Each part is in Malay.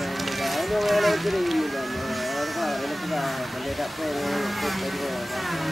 Ano nga lang ito rin yun ba? Ano ka? Ano ka? Balita po. Ano ka?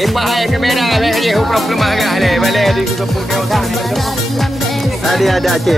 Ipa eh, hai kamera. Ni dia hukum lemah gerah ni balik di kutub kau tadi ada aje